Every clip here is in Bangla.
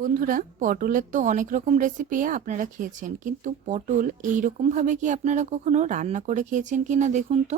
বন্ধুরা, পটলের তো অনেক রকম রেসিপি আপনারা খেয়েছেন, কিন্তু পটল এই রকমভাবে কি আপনারা কখনো রান্না করে খেয়েছেন কি না দেখুন তো।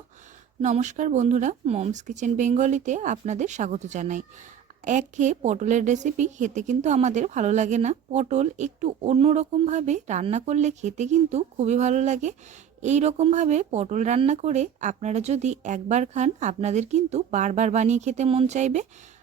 নমস্কার বন্ধুরা, মমস কিচেন বেঙ্গলিতে আপনাদের স্বাগত জানাই। এক খেয়ে পটলের রেসিপি খেতে কিন্তু আমাদের ভালো লাগে না। পটল একটু অন্য রকমভাবে রান্না করলে খেতে কিন্তু খুবই ভালো লাগে। এই রকমভাবে পটল রান্না করে আপনারা যদি একবার খান, আপনাদের কিন্তু বারবার বানিয়ে খেতে মন চাইবে।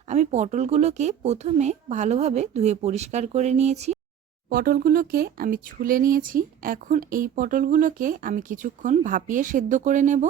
আমি পটলগুলোকে প্রথমে ভালোভাবে ধুয়ে পরিষ্কার করে নিয়েছি। পটলগুলোকে আমি ছুলে নিয়েছি। এখন এই পটলগুলোকে আমি কিছুক্ষণ ভাপিয়ে সেদ্ধ করে নেব।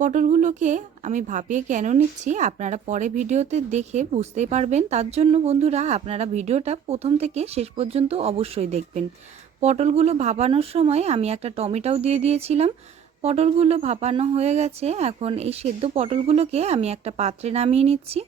পটলগুলোকে আমি ভাপিয়ে কেন নিচ্ছি আপনারা পরে ভিডিওতে দেখে বুঝতেই পারবেন। তার জন্য বন্ধুরা, আপনারা ভিডিওটা প্রথম থেকে শেষ পর্যন্ত অবশ্যই দেখবেন। পটলগুলো ভাপানোর সময় আমি একটা টমেটোও দিয়ে দিয়েছিলাম। পটলগুলো ভাপানো হয়ে গেছে। এখন এই সেদ্ধ পটলগুলোকে আমি একটা পাত্রে নামিয়ে নিচ্ছি।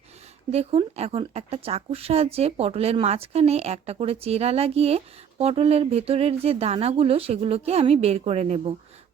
দেখুন, এখন একটা চাকুর সাহায্যে পটলের মাঝখানে একটা করে চেরা লাগিয়ে পটলের ভেতরের যে দানাগুলো, সেগুলোকে আমি বের করে নেব।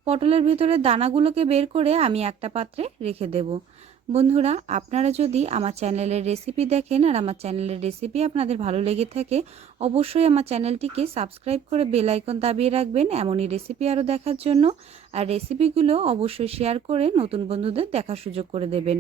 পটলের ভেতরের দানাগুলোকে বের করে আমি একটা পাত্রে রেখে দেব। বন্ধুরা, আপনারা যদি আমার চ্যানেলের রেসিপি দেখেন আর আমার চ্যানেলের রেসিপি আপনাদের ভালো লেগে থাকে, অবশ্যই আমার চ্যানেলটিকে সাবস্ক্রাইব করে বেল আইকন দাবিয়ে রাখবেন। এমনই রেসিপি আরও দেখার জন্য। আর রেসিপিগুলো অবশ্যই শেয়ার করে নতুন বন্ধুদের দেখার সুযোগ করে দেবেন।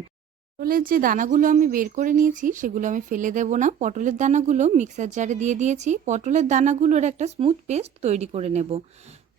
পটলের যে দানাগুলো আমি বের করে নিয়েছি, সেগুলো আমি ফেলে দেব না। পটলের দানাগুলো মিক্সার জারে দিয়ে দিয়েছি। পটলের দানাগুলোর একটা স্মুথ পেস্ট তৈরি করে নেব।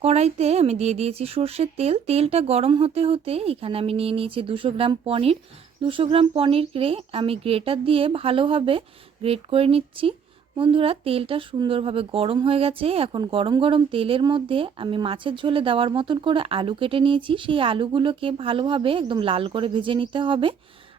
কড়াইতে আমি দিয়ে দিয়েছি সর্ষের তেল। তেলটা গরম হতে হতে এখানে আমি নিয়ে নিয়েছি দুশো গ্রাম পনির। দুশো গ্রাম পনির গ্রে আমি গ্রেটার দিয়ে ভালোভাবে গ্রেট করে নিচ্ছি। বন্ধুরা, তেলটা সুন্দরভাবে গরম হয়ে গেছে। এখন গরম গরম তেলের মধ্যে আমি মাছের ঝোলে দেওয়ার মতন করে আলু কেটে নিয়েছি। সেই আলুগুলোকে ভালোভাবে একদম লাল করে ভেজে নিতে হবে।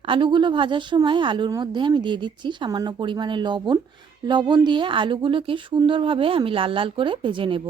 আলুগুলো ভাজার সময় আলুর মধ্যে আমি দিয়ে দিচ্ছি সামান্য পরিমাণে লবণ। লবণ দিয়ে আলুগুলোকে সুন্দরভাবে আমি লাল লাল করে ভেজে নেব।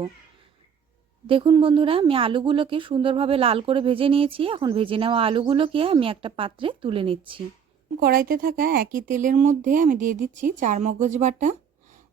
দেখুন বন্ধুরা, আমি আলুগুলোকে সুন্দরভাবে লাল করে ভেজে নিয়েছি। এখন ভেজে নেওয়া আলুগুলোকে আমি একটা পাত্রে তুলে নিচ্ছি। কড়াইতে থাকা একই তেলের মধ্যে আমি দিয়ে দিচ্ছি চার মগজ বাটা।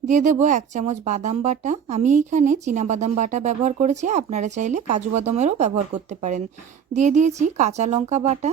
দিয়ে দেবো এক চামচ বাদাম বাটা। আমি এইখানে বাদাম বাটা ব্যবহার করেছি। আপনারা চাইলে কাজু বাদামেরও ব্যবহার করতে পারেন। দিয়ে দিয়েছি কাঁচা লঙ্কা বাটা।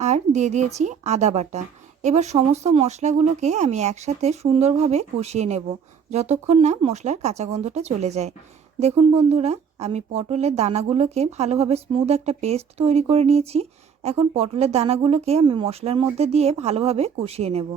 আর দিয়ে দিয়েছি আদা বাটা। এবার সমস্ত মশলাগুলোকে আমি একসাথে সুন্দরভাবে কষিয়ে নেব, যতক্ষণ না মশলার কাঁচা গন্ধটা চলে যায়। দেখুন বন্ধুরা, আমি পটলের দানাগুলোকে ভালোভাবে স্মুথ একটা পেস্ট তৈরি করে নিয়েছি। এখন পটলের দানাগুলোকে আমি মশলার মধ্যে দিয়ে ভালোভাবে কষিয়ে নেব।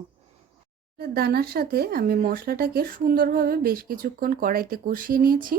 দানার সাথে আমি মশলাটাকে সুন্দরভাবে বেশ কিছুক্ষণ কড়াইতে কষিয়ে নিয়েছি।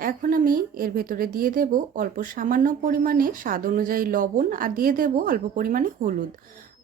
এখন আমি এর ভেতরে দিয়ে দেব অল্প সামান্য পরিমাণে স্বাদ অনুযায়ী লবণ আর দিয়ে দেব অল্প পরিমাণে হলুদ।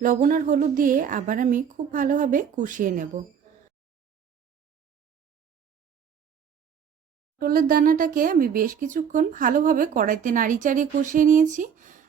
লবণ আর হলুদ দিয়ে আবার আমি খুব ভালোভাবে কষিয়ে নেব। পটলের দানাটাকে আমি বেশ কিছুক্ষণ ভালোভাবে কড়াইতে নাড়ি চাড়িয়ে কষিয়ে নিয়েছি।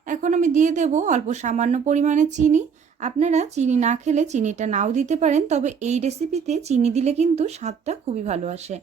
এখন আমি দিয়ে দেব অল্প সামান্য পরিমাণে চিনি। আপনারা চিনি না খেলে চিনিটা নাও দিতে পারেন, তবে এই রেসিপিতে চিনি দিলে কিন্তু স্বাদটা খুবই ভালো আসে।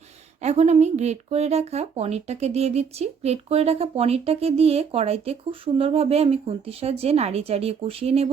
এখন আমি গ্রেট করে রাখা পনিরটাকে দিয়ে দিচ্ছি। গ্রেট করে রাখা পনিরটাকে দিয়ে কড়াইতে খুব সুন্দরভাবে আমি খুন্তির সাহায্যে নাড়ি চাড়িয়ে কষিয়ে নেব।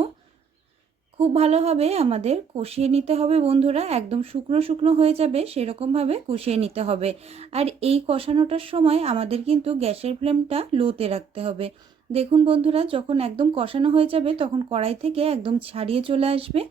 খুব ভালোভাবে আমাদের কষিয়ে নিতে হবে বন্ধুরা, একদম শুকনো শুকনো হয়ে যাবে, সেরকমভাবে কষিয়ে নিতে হবে। আর এই কষানোটার সময় আমাদের কিন্তু গ্যাসের ফ্লেমটা লোতে রাখতে হবে। দেখুন বন্ধুরা, যখন একদম কষানো হয়ে যাবে, তখন কড়াই থেকে একদম ছাড়িয়ে চলে আসবে।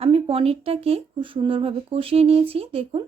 আমি পনিরটাকে খুব সুন্দরভাবে কষিয়ে নিয়েছি। দেখুন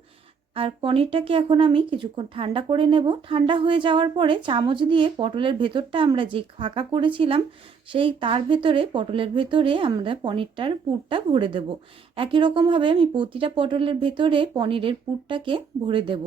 আর পনিরটাকে এখন আমি কিছুক্ষণ ঠান্ডা করে নেব। ঠান্ডা হয়ে যাওয়ার পরে চামচ দিয়ে পটলের ভেতরটা আমরা যে ফাঁকা করেছিলাম, সেই তার ভেতরে, পটলের ভেতরে আমরা পনিরটার পুরটা ভরে দেব। একই রকমভাবে আমি প্রতিটা পটলের ভেতরে পনিরের পুরটাকে ভরে দেব।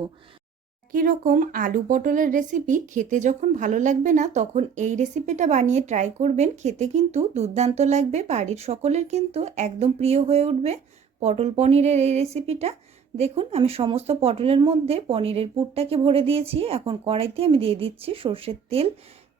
একই রকম আলু পটলের রেসিপি খেতে যখন ভালো লাগবে না, তখন এই রেসিপিটা বানিয়ে ট্রাই করবেন। খেতে কিন্তু দুর্দান্ত লাগবে। বাড়ির সকলের কিন্তু একদম প্রিয় হয়ে উঠবে পটল পনিরের এই রেসিপিটা দেখুন, আমি সমস্ত পটলের মধ্যে পনিরের পুরটাকে ভরে দিয়েছি। এখন কড়াইতে আমি দিয়ে দিচ্ছি সর্ষের তেল।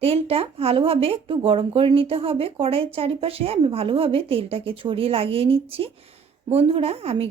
তেলটা ভালোভাবে একটু গরম করে নিতে হবে। কড়াইয়ের চারিপাশে আমি ভালোভাবে তেলটাকে ছড়িয়ে লাগিয়ে নিচ্ছি। বন্ধুরা, আমি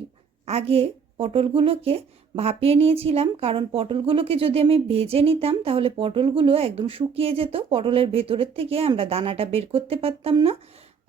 আগে পটলগুলোকে ভাপিয়ে নিয়েছিলাম, কারণ পটলগুলোকে যদি আমি ভেজে নিতাম, তাহলে পটলগুলো একদম শুকিয়ে যেত। পটলের ভেতরের থেকে আমরা দানাটা বের করতে পারতাম না।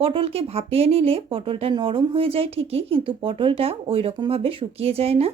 পটলকে ভাপিয়ে নিলে পটলটা নরম হয়ে যায় ঠিকই, কিন্তু পটলটা ওই রকমভাবে শুকিয়ে যায় না।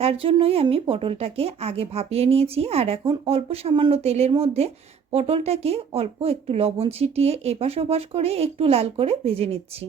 তার জন্যই আমি পটলটাকে আগে ভাপিয়ে নিয়েছি আর এখন অল্প সামান্য তেলের মধ্যে পটলটাকে অল্প একটু লবণ ছিটিয়ে এপাশ ওপাশ করে একটু লাল করে ভেজে নিচ্ছি।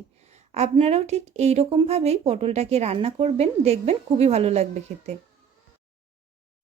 আপনারাও ঠিক এই রকমভাবেই পটলটাকে রান্না করবেন, দেখবেন খুবই ভালো লাগবে খেতে।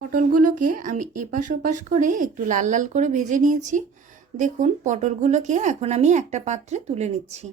পটলগুলোকে আমি এপাশ ওপাশ করে একটু লাল লাল করে ভেজে নিয়েছি। দেখুন, পটলগুলোকে এখন আমি একটা পাত্রে তুলে নিচ্ছি।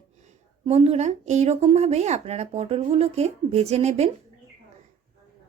বন্ধুরা এই রকমভাবেই আপনারা পটলগুলোকে ভেজে নেবেন।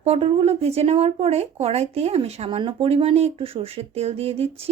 পটলগুলো ভেজে নেওয়ার পরে কড়াইতে আমি সামান্য পরিমাণে একটু সর্ষের তেল দিয়ে দিচ্ছি।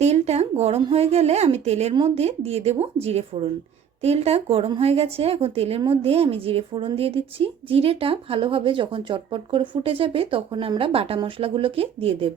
তেলটা গরম হয়ে গেলে আমি তেলের মধ্যে দিয়ে দেব জিরে ফোড়ন। তেলটা গরম হয়ে গেছে, এখন তেলের মধ্যে আমি জিরে ফোড়ন দিয়ে দিচ্ছি। জিরেটা ভালোভাবে যখন চটপট করে ফুটে যাবে, তখন আমরা বাটা মশলাগুলোকে দিয়ে দেব।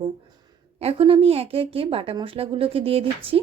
এখন আমি একে একে বাটা মশলাগুলোকে দিয়ে দিচ্ছি।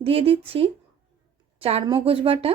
দিয়ে দিচ্ছি চার মগজ বাটা,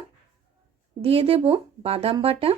দিয়ে দেব বাদাম বাটা।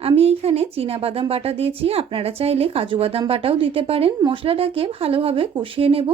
আমি এইখানে চীনা বাদাম বাটা দিয়েছি। আপনারা চাইলে কাজু বাদাম বাটাও দিতে পারেন। মশলাটাকে ভালোভাবে কষিয়ে নেব।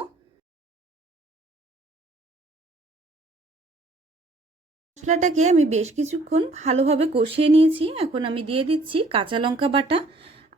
মশলাটাকে আমি বেশ কিছুক্ষণ ভালোভাবে কষিয়ে নিয়েছি। এখন আমি দিয়ে দিচ্ছি কাঁচা লঙ্কা বাটা।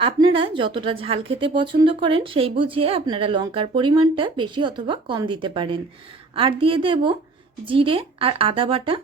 আপনারা যতটা ঝাল খেতে পছন্দ করেন সেই বুঝিয়ে আপনারা লঙ্কার পরিমাণটা বেশি অথবা কম দিতে পারেন। আর দিয়ে দেব জিরে আর আদা বাটা।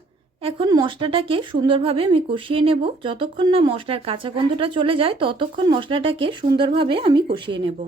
এখন মশলাটাকে সুন্দরভাবে আমি কষিয়ে নেব। যতক্ষণ না মশলার কাঁচা গন্ধটা চলে যায়, ততক্ষণ মশলাটাকে সুন্দরভাবে আমি কষিয়ে নেব।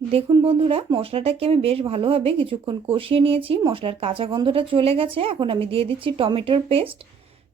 দেখুন বন্ধুরা, মশলাটাকে আমি বেশ ভালোভাবে কিছুক্ষণ কষিয়ে নিয়েছি। মশলার কাঁচা গন্ধটা চলে গেছে। এখন আমি দিয়ে দিচ্ছি টমেটোর পেস্ট।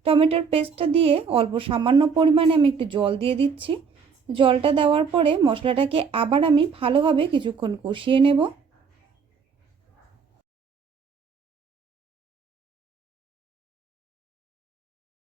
টমেটোর পেস্টটা দিয়ে অল্প সামান্য পরিমাণে আমি একটু জল দিয়ে দিচ্ছি। জলটা দেওয়ার পরে মশলাটাকে আবার আমি ভালোভাবে কিছুক্ষণ কষিয়ে নেব।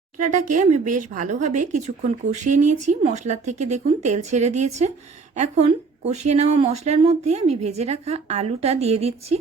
মশলাটাকে আমি বেশ ভালোভাবে কিছুক্ষণ কষিয়ে নিয়েছি। মশলার থেকে দেখুন তেল ছেড়ে দিয়েছে। এখন কষিয়ে নেওয়া মশলার মধ্যে আমি ভেজে রাখা আলুটা দিয়ে দিচ্ছি।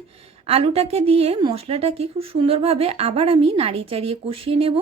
আলুটাকে দিয়ে মশলাটাকে খুব সুন্দরভাবে আবার আমি নাড়িয়ে চাড়িয়ে কষিয়ে নেব।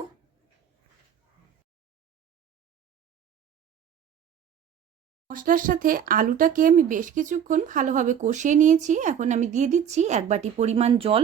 মশলার সাথে আলুটাকে আমি বেশ কিছুক্ষণ ভালোভাবে কষিয়ে নিয়েছি। এখন আমি দিয়ে দিচ্ছি এক বাটি পরিমাণ জল।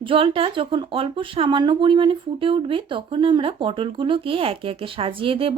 জলটা যখন অল্প সামান্য পরিমাণে ফুটে উঠবে, তখন আমরা পটলগুলোকে একে একে সাজিয়ে দেব।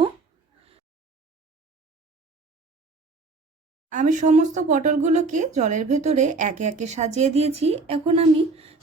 আমি সমস্ত পটলগুলোকে জলের ভেতরে একে একে সাজিয়ে দিয়েছি। এখন আমি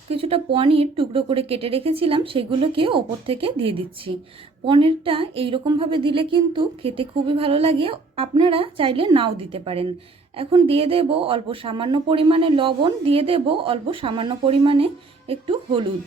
কিছুটা পনির টুকরো করে কেটে রেখেছিলাম, সেগুলোকে ওপর থেকে দিয়ে দিচ্ছি। পনিরটা এইরকমভাবে দিলে কিন্তু খেতে খুবই ভালো লাগে। আপনারা চাইলে নাও দিতে পারেন। এখন দিয়ে দেব অল্প সামান্য পরিমাণে লবণ, দিয়ে দেব অল্প সামান্য পরিমাণে একটু হলুদ।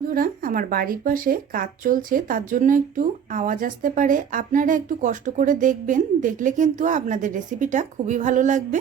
বন্ধুরা, আমার বাড়ির পাশে কাজ চলছে, তার জন্য একটু আওয়াজ আসতে পারে। আপনারা একটু কষ্ট করে দেখবেন, দেখলে কিন্তু আপনাদের রেসিপিটা খুবই ভালো লাগবে।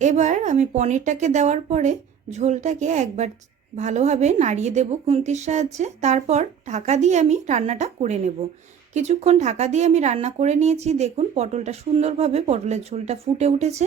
এবার আমি পনিরটাকে দেওয়ার পরে ঝোলটাকে একবার ভালোভাবে নাড়িয়ে দেব খুন্তির সাহায্যে। তারপর ঢাকা দিয়ে আমি রান্নাটা করে নেব। কিছুক্ষণ ঢাকা দিয়ে আমি রান্না করে নিয়েছি। দেখুন, পটলটা সুন্দরভাবে পটলের ঝোলটা ফুটে উঠেছে।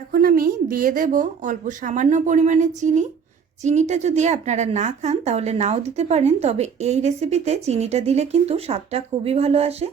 এখন আমি দিয়ে দেব অল্প সামান্য পরিমাণে চিনি। চিনিটা যদি আপনারা না খান, তাহলে নাও দিতে পারেন। তবে এই রেসিপিতে চিনিটা দিলে কিন্তু স্বাদটা খুবই ভালো আসে।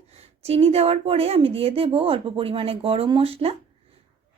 চিনি দেওয়ার পরে আমি দিয়ে দেব অল্প পরিমাণে গরম মশলা।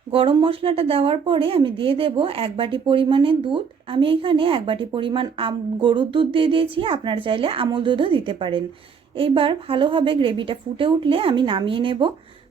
গরম মশলাটা দেওয়ার পরে আমি দিয়ে দেব এক বাটি পরিমাণে দুধ। আমি এখানে এক বাটি পরিমাণ গরুর দুধ দিয়ে দিয়েছি। আপনারা চাইলে আমুল দুধও দিতে পারেন। এইবার ভালোভাবে গ্রেভিটা ফুটে উঠলে আমি নামিয়ে নেব।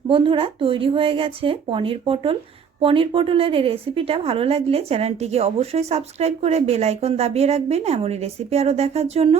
বন্ধুরা, তৈরি হয়ে গেছে পনির পটল। পনির পটলের এই রেসিপিটা ভালো লাগলে চ্যানেলটিকে অবশ্যই সাবস্ক্রাইব করে বেল আইকন দাবিয়ে রাখবেন। এমনই রেসিপি আরও দেখার জন্য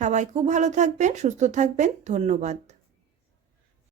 সবাই খুব ভালো থাকবেন, সুস্থ থাকবেন। ধন্যবাদ।